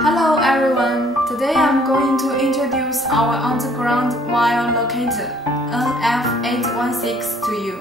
Hello everyone, today I'm going to introduce our underground wire locator NF816 to you.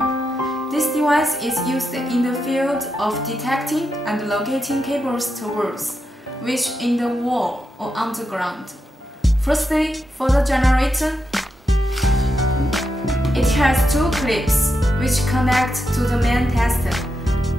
This device is used in the field of detecting and locating cables to walls, which in the wall or underground. Firstly, for the generator, it has two clips which connect to the main tester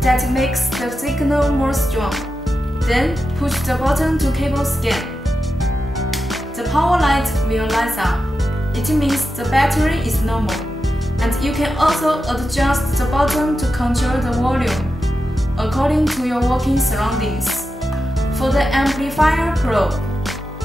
that makes the signal more strong. Then push the button to cable scan. The power light will light up. It means the battery is normal. And you can also adjust the button to control the volume according to your working surroundings. For the amplifier probe,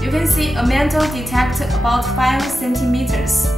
you can see a metal detector about 5 centimeters.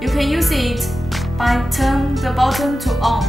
You can use it by turn the button to on.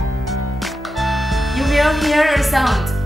You will hear a sound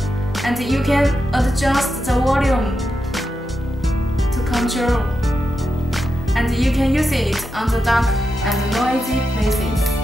and you can adjust the volume to control. And you can use it on the dark and noisy places.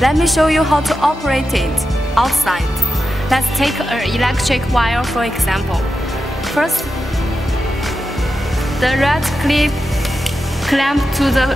Let me show you how to operate it outside. Let's take an electric wire for example. First, the red clip clamp to the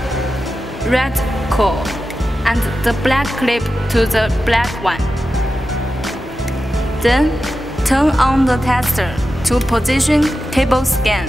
red core and the black clip to the black one. Then turn on the tester to position cable scan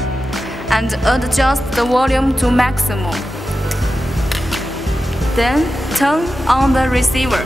and adjust the volume to maximum. Then turn on the receiver.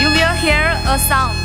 You will hear a sound.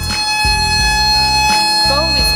Go with.